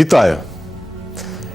Вітаю!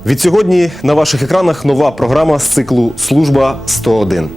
Від сьогодні на ваших екранах нова програма з циклу Служба 101.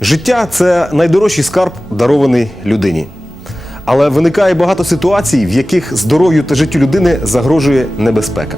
Життя це найдорожчий скарб, дарований людині. Але виникає багато ситуацій, в яких здоров'ю та життю людини загрожує небезпека.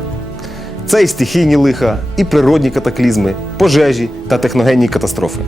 Це і стихійні лиха, і природні катаклізми, пожежі та техногенні катастрофи.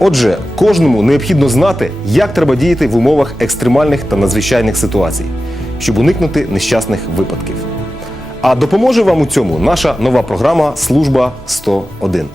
Отже, кожному необхідно знати, як треба діяти в умовах екстремальних та надзвичайних ситуацій, щоб уникнути нещасних випадків. А допоможе вам у цьому наша нова програма Служба 101.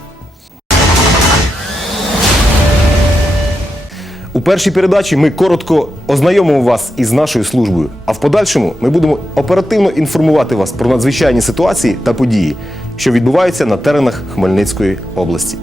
У першій передачі ми коротко ознайомимо вас із нашою службою, а в подальшому ми будемо оперативно інформувати вас про надзвичайні ситуації та події, що відбуваються на теренах Хмельницької області.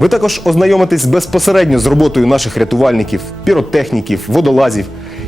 Ви також ознайомитесь безпосередньо з роботою наших рятувальників, піротехніків, водолазів,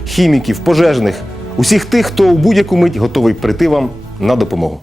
хіміків, пожежних, усіх тих, хто у будь-яку мить готовий прийти вам на допомогу.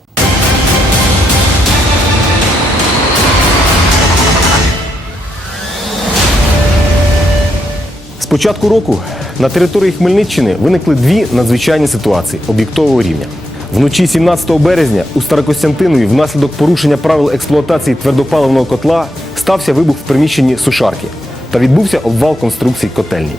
З початку року на території Хмельниччини виникли дві надзвичайні ситуації об'єктового рівня. Вночі 17 березня у Старокостянтинові внаслідок порушення правил експлуатації твердопаливного котла стався вибух в приміщенні сушарки та відбувся обвал конструкцій котельні.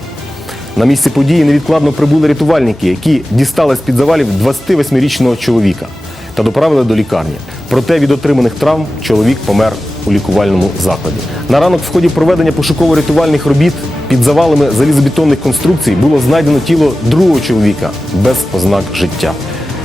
На місце події невідкладно прибули рятувальники, які дістали з-під завалів 28-річного чоловіка та доправили до лікарні. Проте від отриманих травм чоловік помер у лікувальному закладі. На ранок в ході проведення пошуково-рятувальних робіт під завалами залізобетонних конструкцій було знайдено тіло другого чоловіка без ознак життя.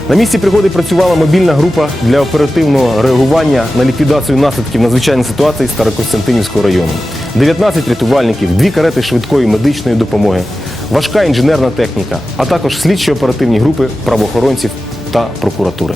На місці пригоди працювала мобільна група для оперативного реагування на ліквідацію наслідків надзвичайних ситуацій Старокостянтинівського району. 19 рятувальників, дві карети швидкої медичної допомоги, важка інженерна техніка, а також слідчі оперативні групи правоохоронців та прокуратури.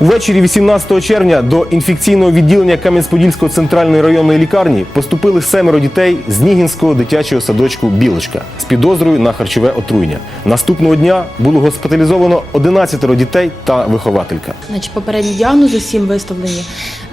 Увечері 18 червня до інфекційного відділення Кам'янець-Подільської центральної районної лікарні поступили семеро дітей з Нігінського дитячого садочку Білочка з підозрою на харчове отруєння. Наступного дня було госпіталізовано 11 дітей та вихователька. Значить, попередні діагнози 7 виставлені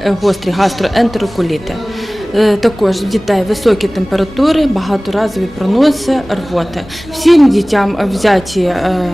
е, гострі гастроентероколіти. Е, Також в дітей високі температури, багаторазові проноси, рвоти. Всім дітям взяті е,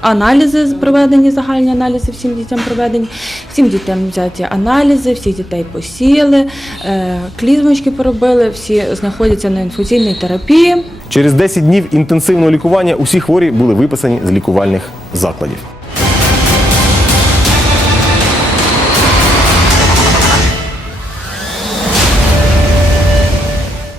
аналізи проведені, загальні аналізи всім дітям проведені, всім дітям взяті аналізи, всіх дітей посіяли, е, клізмочки поробили, всі знаходяться на інфузійній терапії. Через 10 днів інтенсивного лікування усі хворі були виписані з лікувальних закладів.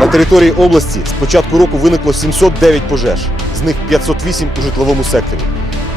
На території області з початку року виникло 709 пожеж, з них 508 у житловому секторі,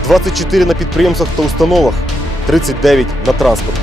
24 на підприємствах та установах, 39 на транспорті.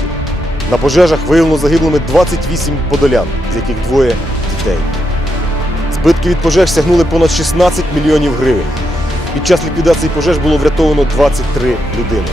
На пожежах виявлено загиблими 28 подолян, з яких двоє дітей. Збитки від пожеж сягнули понад 16 мільйонів гривень. Під час ліквідації пожеж було врятовано 23 людини.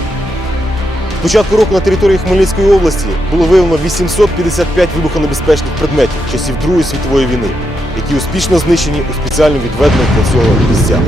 Початку року на території Хмельницької області було виявлено 855 вибухонебезпечних предметів часів Другої світової війни, які успішно знищені у спеціально відведених для цього місцях.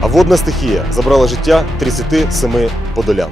А водна стихія забрала життя 37 подолян.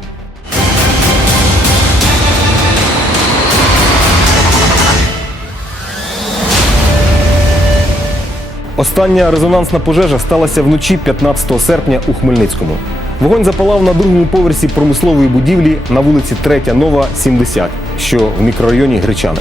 Остання резонансна пожежа сталася вночі 15 серпня у Хмельницькому. Вогонь запалав на другому поверсі промислової будівлі на вулиці 3 Нова, 70, що в мікрорайоні Гречани.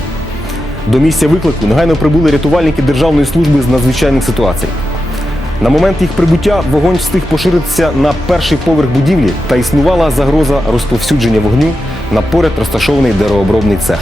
До місця виклику негайно прибули рятувальники Державної служби з надзвичайних ситуацій. На момент їх прибуття вогонь встиг поширитися на перший поверх будівлі та існувала загроза розповсюдження вогню на поряд розташований деревообробний цех.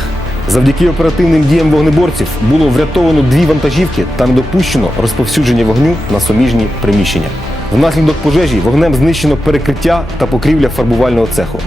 Завдяки оперативним діям вогнеборців було врятовано дві вантажівки та не допущено розповсюдження вогню на суміжні приміщення. Внаслідок пожежі вогнем знищено перекриття та покрівля фарбувального цеху,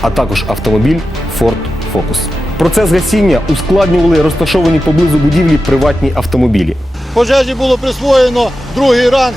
а також автомобіль Ford Focus. Процес гасіння ускладнювали розташовані поблизу будівлі приватні автомобілі. Пожежі було присвоєно другий ранг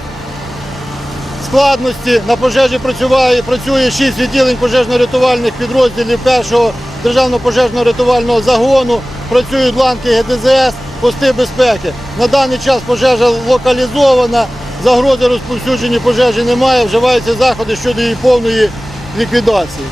складності. На пожежі працює, працює 6 відділень пожежно-рятувальних підрозділів першого державного пожежно-рятувального загону. Працюють ланки ГДЗС, пости безпеки. На даний час пожежа локалізована, загрози розповсюдження пожежі немає, вживаються заходи щодо її повної ліквідації.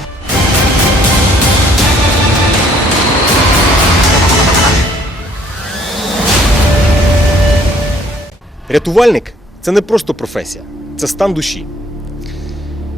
Рятувальник це не просто професія, це стан душі.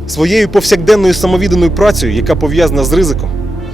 Своєю повсякденною самовідданою працею, яка пов'язана з ризиком,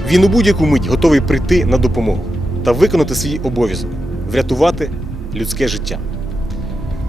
він у будь-яку мить готовий прийти на допомогу та виконати свій обов'язок врятувати людське життя.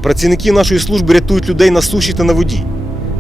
Працівники нашої служби рятують людей на суші та на воді,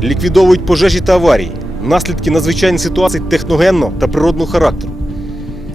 ліквідовують пожежі та аварії, наслідки надзвичайних ситуацій техногенного та природного характеру,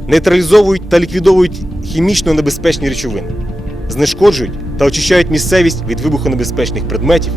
нейтралізовують та ліквідовують хімічно небезпечні речовини, знешкоджують та очищають місцевість від вибухонебезпечних предметів,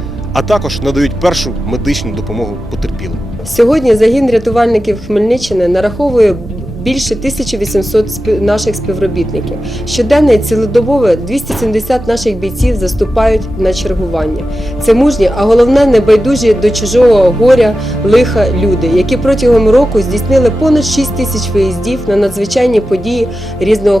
а також надають першу медичну допомогу потерпілим. Сьогодні загін рятувальників Хмельниччини нараховує більше 1800 спів- наших співробітників. Щоденно і цілодобово 270 наших бійців заступають на чергування. Це мужні, а головне небайдужі до чужого горя, лиха люди, які протягом року здійснили понад 6 тисяч виїздів на надзвичайні події різного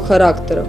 характеру.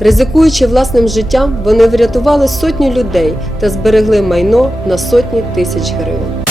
Ризикуючи власним життям, вони врятували сотні людей та зберегли майно на сотні тисяч гривень.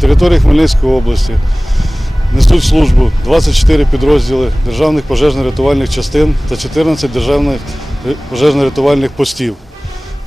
Території Хмельницької області несуть службу 24 підрозділи державних пожежно-рятувальних частин та 14 державних пожежно-рятувальних постів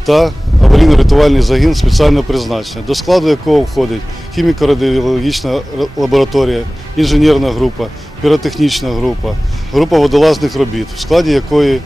та аварійно-рятувальний загін спеціального призначення, до складу якого входить хіміко-радіологічна лабораторія, інженерна група, піротехнічна група, група водолазних робіт, в складі якої е,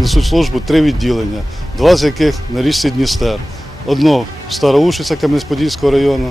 несуть службу три відділення, два з яких на річці Дністер, одно Староушиця Кам'янець-Подільського району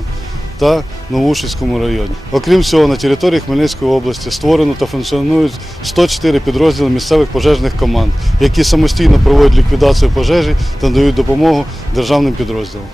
та Новушицькому районі. Окрім цього, на території Хмельницької області створено та функціонують 104 підрозділи місцевих пожежних команд, які самостійно проводять ліквідацію пожежі та надають допомогу державним підрозділам.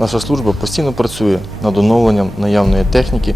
Наша служба постійно працює над оновленням наявної техніки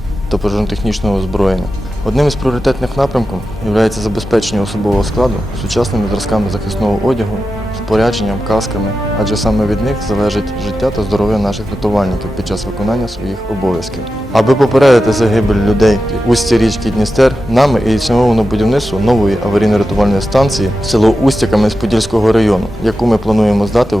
та пожежно-технічного озброєння. Одним із пріоритетних напрямків є забезпечення особового складу сучасними зразками захисного одягу, спорядженням, касками, адже саме від них залежить життя та здоров'я наших рятувальників під час виконання своїх обов'язків. Аби попередити загибель людей в устя річки Дністер, нами ініційовано будівництво нової аварійно-рятувальної станції село Устя Кам'янець-Подільського району, яку ми плануємо здати в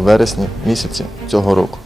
вересні місяці цього року.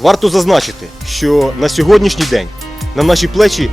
Варто зазначити, що на сьогоднішній день на наші плечі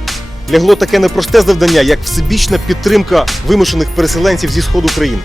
лягло таке непросте завдання, як всебічна підтримка вимушених переселенців зі сходу країни,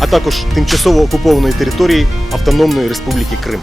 а також тимчасово окупованої території Автономної Республіки Крим.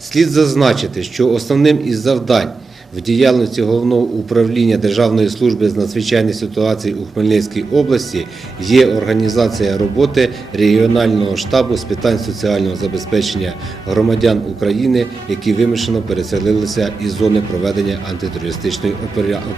Слід зазначити, що основним із завдань в діяльності Головного управління Державної служби з надзвичайних ситуацій у Хмельницькій області є організація роботи регіонального штабу з питань соціального забезпечення громадян України, які вимушено переселилися із зони проведення антитерористичної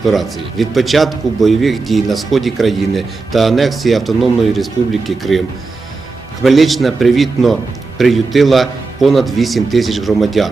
операції. Від початку бойових дій на сході країни та анексії Автономної Республіки Крим Хмельниччина привітно приютила понад 8 тисяч громадян.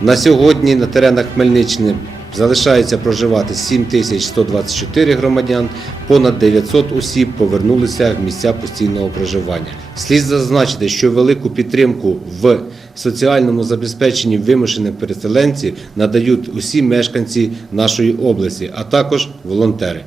На сьогодні на теренах Хмельниччини залишається проживати 7124 громадян, понад 900 осіб повернулися в місця постійного проживання. Слід зазначити, що велику підтримку в соціальному забезпеченні вимушених переселенців надають усі мешканці нашої області, а також волонтери.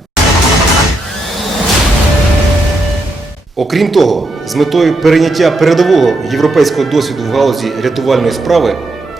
Окрім того, з метою перейняття передового європейського досвіду в галузі рятувальної справи,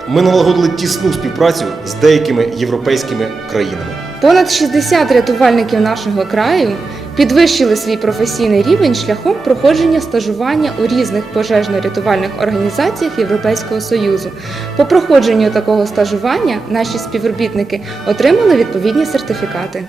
ми налагодили тісну співпрацю з деякими європейськими країнами. Понад 60 рятувальників нашого краю підвищили свій професійний рівень шляхом проходження стажування у різних пожежно-рятувальних організаціях Європейського Союзу. По проходженню такого стажування наші співробітники отримали відповідні сертифікати.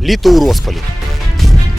Літо у розпалі.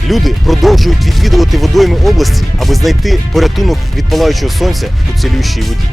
Люди продовжують відвідувати водойми області, аби знайти порятунок від палаючого сонця у цілющій воді.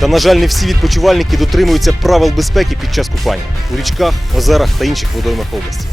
Та, на жаль, не всі відпочивальники дотримуються правил безпеки під час купання у річках, озерах та інших водоймах області.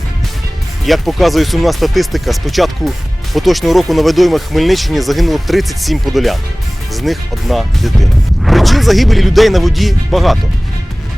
Як показує сумна статистика, з початку поточного року на водоймах Хмельниччини загинуло 37 подолян, з них одна дитина. Причин загибелі людей на воді багато.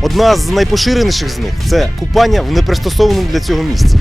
Одна з найпоширеніших з них це купання в непристосованому для цього місці.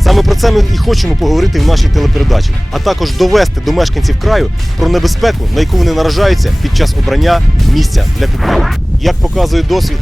Саме про це ми і хочемо поговорити в нашій телепередачі, а також довести до мешканців краю про небезпеку, на яку вони наражаються під час обрання місця для купання. Як показує досвід,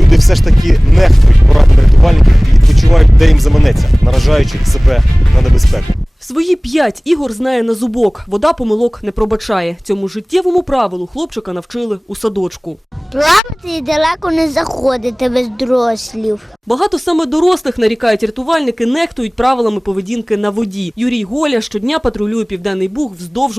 люди все ж таки нехтують порадами рятувальників і відпочивають, де їм заманеться, наражаючи себе на небезпеку. Свої п'ять Ігор знає на зубок. Вода помилок не пробачає. Цьому життєвому правилу хлопчика навчили у садочку. Плавати і далеко не заходити без дорослів. Багато саме дорослих нарікають рятувальники, нехтують правилами поведінки на воді. Юрій Голя щодня патрулює південний буг вздовж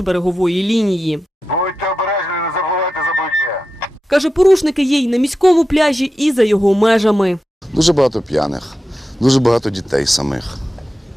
берегової лінії. Будьте обережні, не забувайте за буття. Каже, порушники є й на міському пляжі, і за його межами. Дуже багато п'яних, дуже багато дітей самих,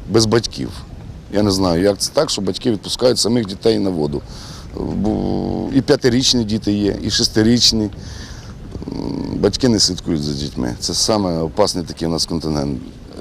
без батьків. Я не знаю, як це так, що батьки відпускають самих дітей на воду. І п'ятирічні діти є, і шестирічні. Батьки не слідкують за дітьми. Це саме опасний такий у нас континент.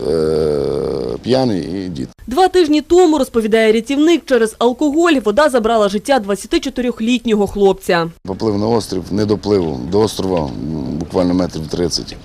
Е, П'яний і діти. Два тижні тому, розповідає рятівник, через алкоголь вода забрала життя 24-літнього хлопця. Поплив на острів, не доплив до острова, буквально метрів 30.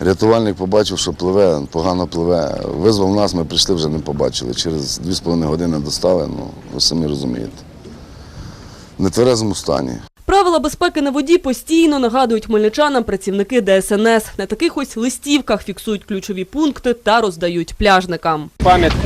Рятувальник побачив, що пливе, погано пливе. Визвав нас, ми прийшли, вже не побачили. Через 2,5 години достали, ну, ви самі розумієте. В нетверезому стані. Правила безпеки на воді постійно нагадують хмельничанам працівники ДСНС. На таких ось листівках фіксують ключові пункти та роздають пляжникам. Пам'ятка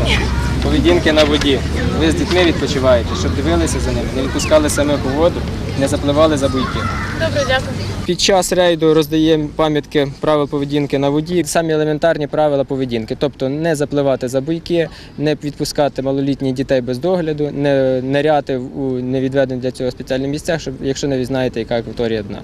поведінки на воді. Ви з дітьми відпочиваєте, щоб дивилися за ними, не відпускали самих у воду, не запливали за буйки. Добре, дякую. Під час рейду роздаємо пам'ятки правил поведінки на воді, самі елементарні правила поведінки, тобто не запливати за буйки, не відпускати малолітніх дітей без догляду, не ниряти у невідведені для цього спеціальні місця, щоб якщо не знаєте, яка акваторія дна.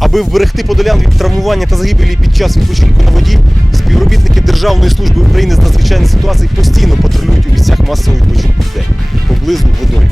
Аби вберегти подолян від травмування та загибелі під час відпочинку на воді, співробітники Державної служби України з надзвичайних ситуацій у відпочинку людей поблизу водойм.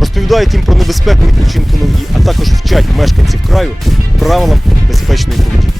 Розповідають їм про небезпеку відпочинку на воді, а також вчать мешканців краю правилам безпечної поведінки.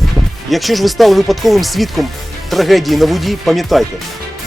Якщо ж ви стали випадковим свідком трагедії на воді, пам'ятайте,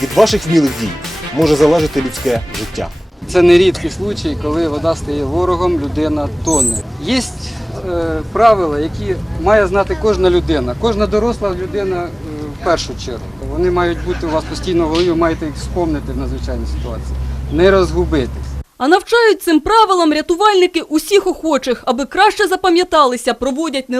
від ваших вмілих дій може залежати людське життя. Це не рідкий случай, коли вода стає ворогом, людина тоне. Є е, правила, які має знати кожна людина, кожна доросла людина е, в першу чергу. Вони мають бути у вас постійно ви маєте їх вспомнити в надзвичайній ситуації. Не розгубитись. А навчають цим правилам рятувальники усіх охочих, аби краще запам'яталися, проводять не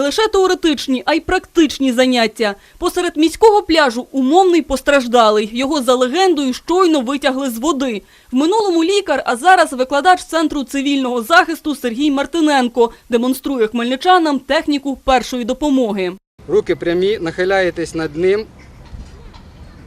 лише теоретичні, а й практичні заняття. Посеред міського пляжу умовний постраждалий. Його за легендою щойно витягли з води. В минулому лікар, а зараз викладач центру цивільного захисту Сергій Мартиненко демонструє хмельничанам техніку першої допомоги. Руки прямі, нахиляєтесь над ним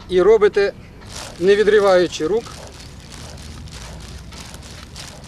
і робите, не відриваючи рук,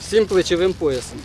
всім плечовим поясом.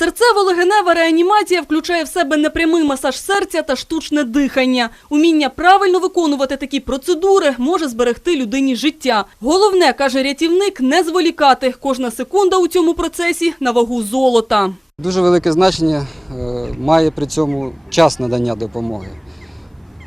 Серцево-легенева реанімація включає в себе непрямий масаж серця та штучне дихання. Уміння правильно виконувати такі процедури може зберегти людині життя. Головне, каже рятівник, не зволікати. Кожна секунда у цьому процесі на вагу золота. Дуже велике значення е, має при цьому час надання допомоги.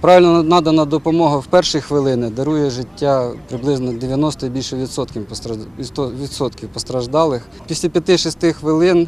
Правильно надана допомога в перші хвилини дарує життя приблизно 90 і більше відсотків постраж- постраждалих. Після 5-6 хвилин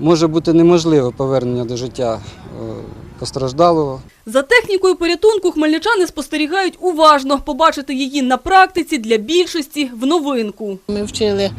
може бути неможливе повернення до життя е, постраждалого. За технікою порятунку хмельничани спостерігають уважно. Побачити її на практиці для більшості в новинку. Ми вчили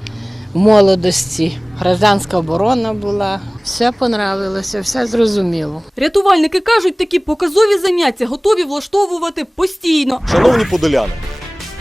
в молодості. Гражданська оборона була. Все понравилося, все зрозуміло. Рятувальники кажуть, такі показові заняття готові влаштовувати постійно. Шановні подоляни,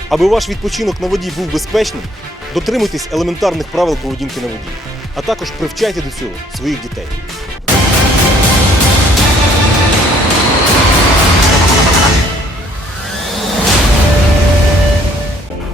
аби ваш відпочинок на воді був безпечним, дотримуйтесь елементарних правил поведінки на воді, а також привчайте до цього своїх дітей.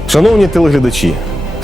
Шановні телеглядачі,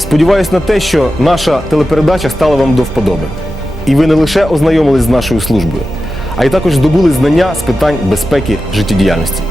сподіваюсь на те, що наша телепередача стала вам до вподоби. І ви не лише ознайомились з нашою службою, а й також здобули знання з питань безпеки життєдіяльності.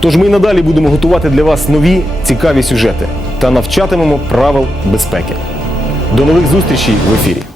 Тож ми й надалі будемо готувати для вас нові цікаві сюжети та навчатимемо правил безпеки. До нових зустрічей в ефірі.